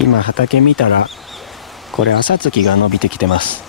今畑見たらこれ朝月が伸びてきてます。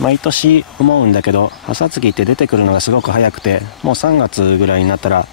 毎年思うんだけど朝月って出てくるのがすごく早くてもう3月ぐらいになったら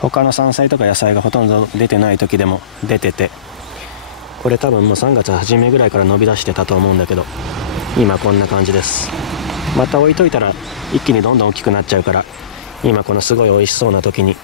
他の山菜とか野菜がほとんど出てない時でも出ててこれ多分もう3月初めぐらいから伸び出してたと思うんだけど今こんな感じです。また置いといたら一気にどんどん大きくなっちゃうから今このすごい美味しそうな時に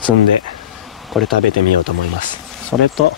摘んでこれ食べてみようと思います。それと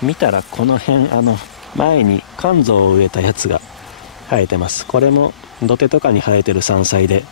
見たらこの辺あの前に肝臓を植えたやつが生えてます。これも土手とかに生えてる山菜で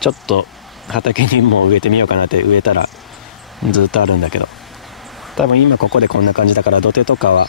ちょっと畑にも植えてみようかなって植えたらずっとあるんだけど多分今ここでこんな感じだから土手とかは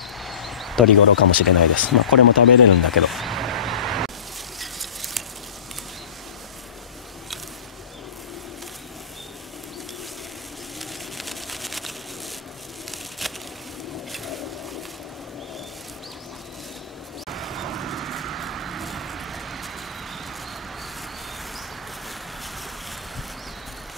取り頃かもしれないです。まあこれも食べれるんだけど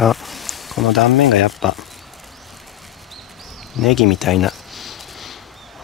あこの断面がやっぱネギみたいな。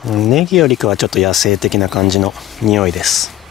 ネギよりかはちょっと野生的な感じの匂いです。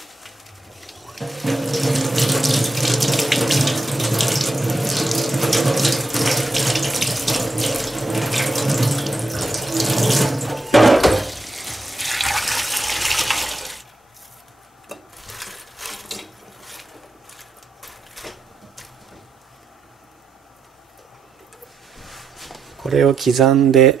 れを刻んで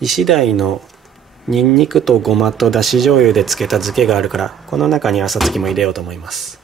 石鯛のニンニクとごまとだし醤油で漬けた漬けがあるからこの中に朝月も入れようと思います。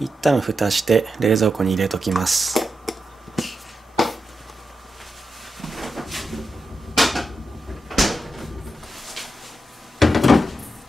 一旦蓋して冷蔵庫に入れときます。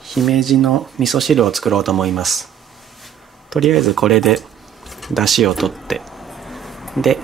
姫路の味噌汁を作ろうと思います。とりあえずこれで出汁を取ってで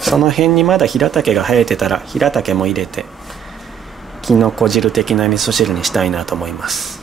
その辺にまだ平竹が生えてたら平竹も入れてきのこ汁的な味噌汁にしたいなと思います。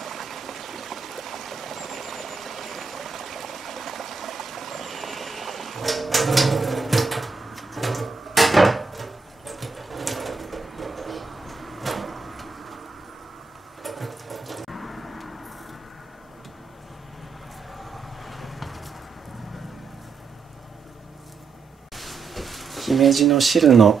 めじの汁の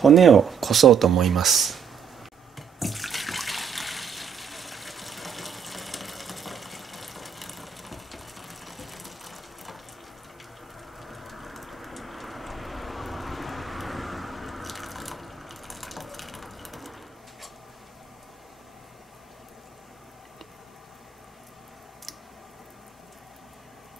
骨をこそうと思います。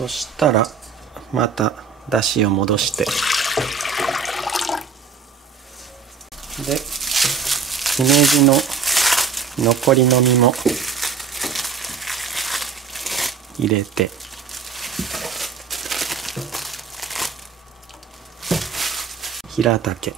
そしたらまただしを戻して。で姫路の残りの実も入れて。平竹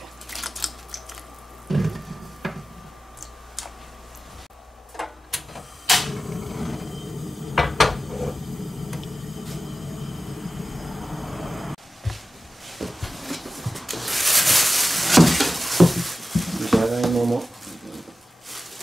じゃがいもも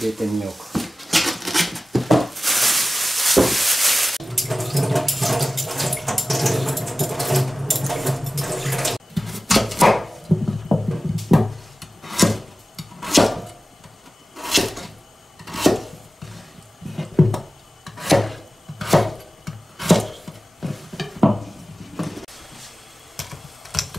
入れてみようか。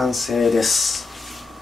完成です。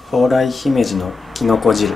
蓬莱姫路のきのこ汁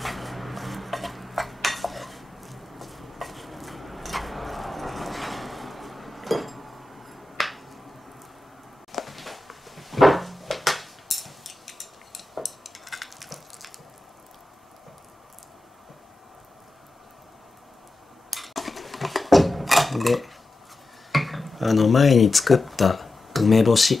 であの前に作った梅干し。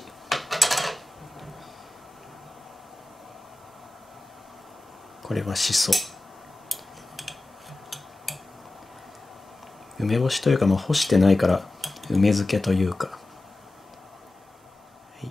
これはしそ梅干しというかもう干してないから梅漬けというか、はい。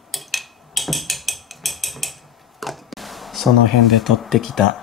その辺で取ってきた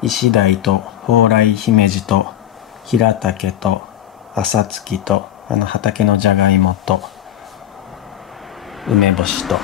石鯛と蓬莱姫路と平竹と朝月とあの畑のじゃがいもと梅干しと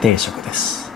定食です。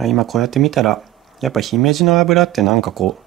今こうやって見たらやっぱ姫路の油ってなんかこ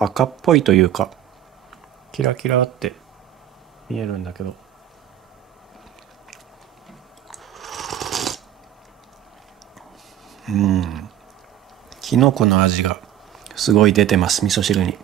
う赤っぽいというかキラキラって見えるんだけど。うん。きのこの味がすごい出てます味噌汁に。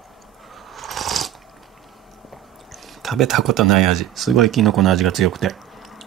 食べたことない味。すごいきのこの味が強くて。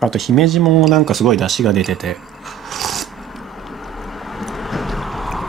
あと姫路もなんかすごい出汁が出てて。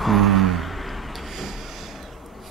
うん。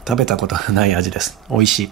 食べたことない味です。美味しい。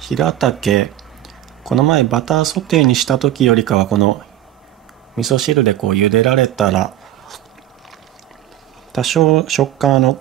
平竹この前バターソテーにした時よりかはこの味噌汁でこう茹でられたら多少食感の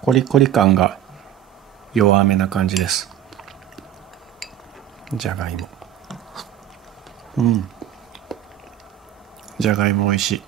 コリコリ感が弱めな感じです。じゃがいも。うん。じゃがいも美味しい。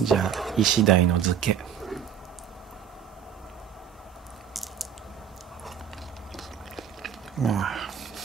じゃあ石鯛の漬け。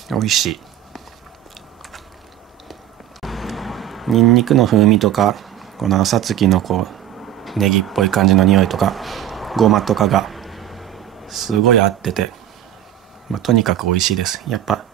美味しい。にんにくの風味とか。この朝月のこうネギっぽい感じの匂いとかごまとかがすごい合ってて、まあ、とにかく美味しいです。やっぱ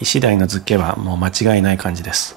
石鯛の漬けはもう間違いない感じです。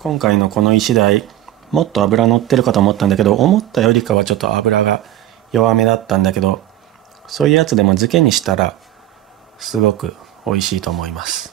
今回のこの石鯛もっと脂乗ってるかと思ったんだけど思ったよりかはちょっと油が弱めだったんだけどそういうやつでも漬けにしたらすごく美味しいと思います。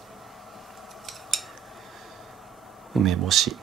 梅干し。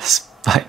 酸っぱい。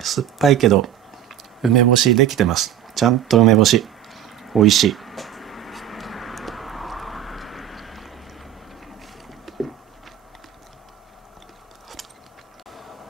酸っぱいけど梅干しできてます。ちゃんと梅干し。美味しい。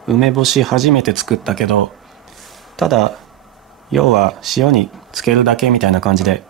梅干し初めて作ったけどただ要は塩につけるだけみたいな感じで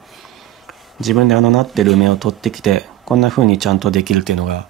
自分であのなってる梅を取ってきてこんな風にちゃんとできるっていうのが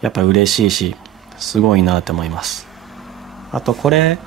やっぱ嬉しいしすごいなって思います。あとこれ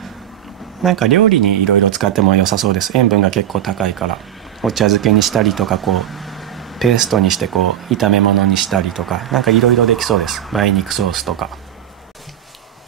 なんか料理にいろいろ使っても良さそうです。塩分が結構高いからお茶漬けにしたりとかこうペーストにしてこう炒め物にしたりとか何かいろいろできそうです。梅肉ソースとか。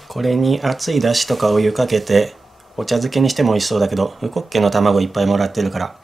これに熱いだしとかお湯かけてお茶漬けにしても美味しそうだけどウコッケの卵いっぱいもらってるから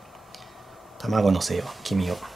卵のせよ黄身を。